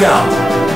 knockout.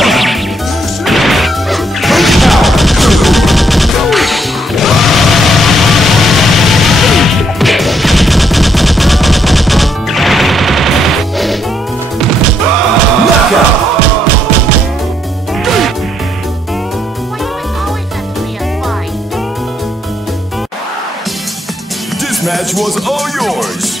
match was all yours.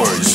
Yours.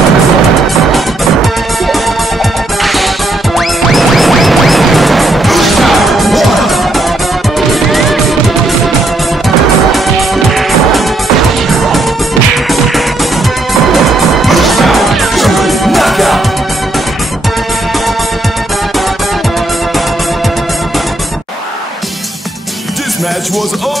Match was all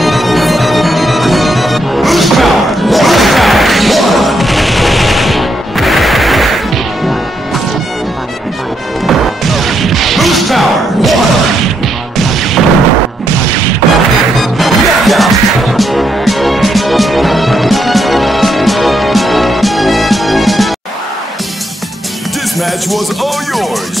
match was all yours.